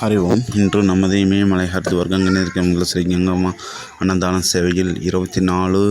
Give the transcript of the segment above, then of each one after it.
ஹரி ஓம் இன்று நமது இமயமலை ஹரித்து கங்கநேரிக்கம் உள்ள ஸ்ரீ கங்கம்மா அன்னதான சேவையில் இருபத்தி நாலு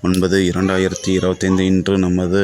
ஒன்பது இரண்டாயிரத்தி இருபத்தைந்து இன்று நமது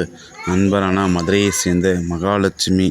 நண்பரான மதுரையைச் சேர்ந்த மகாலட்சுமி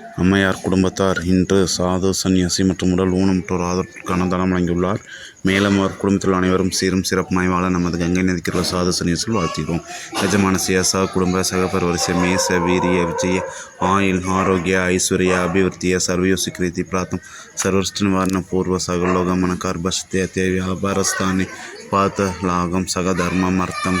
அம்மையார் குடும்பத்தார் இன்று சாது சன்னியாசி மற்றும் உடல் ஊனமுற்றோர் ஆதரவுக்கான தளம் வழங்கியுள்ளார். மேலும் அவர் குடும்பத்தில் அனைவரும் சீரும் சிறப்புமாய் வாழ நமது கங்கை நதிக்கிற சாது சன்னியாசில் வாழ்த்துகிறோம் எஜமான சியாசா குடும்ப சகபர் வரிசை மேச வீரிய விஜய ஆயில் ஆரோக்கிய ஐஸ்வர்ய அபிவிருத்திய சர்வயோசி கிருதி பிராத்தம் சர்வஷ்ட நிவாரண பூர்வ சகலோக மனகார்பஸ்தே தேவி அபாரஸ்தானி பாத்த லாகம் சகதர்மம் அர்த்தம்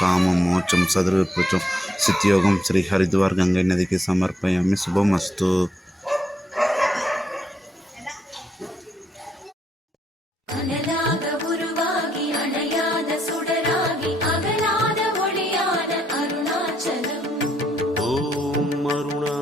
காமம் மோட்சம் சதுர்புச்சம் சித்தியோகம் ஸ்ரீ ஹரித்வார் கங்கை நதிக்கு சமர்ப்பயாமி சுபமஸ்து.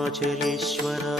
அருணாச்சலேஸ்வரா.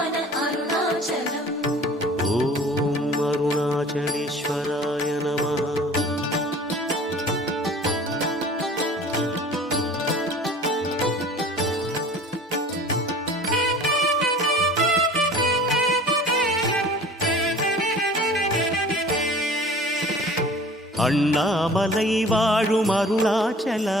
அண்ணாமலை வாழும் அருணாச்சலா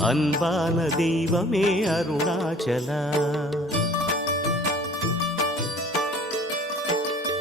அன்பான தெய்வமே அருணாச்சலா.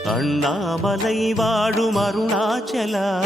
அண்ணாமலை வாழும் அருணாச்சலா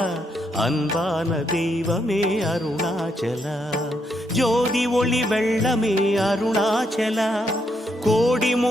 அன்பான தெய்வமே அருணாச்சலா. ஜோதி ஒளி வெள்ளமே அருணாச்சலா.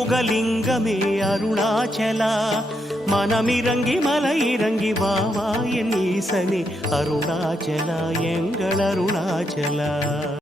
முகலிங்கமே அருணாச்சலா. மனமிறங்கி மலை இறங்கி வா என் ஈசனே. அருணாச்சலா எங்கள் அருணாச்சலா.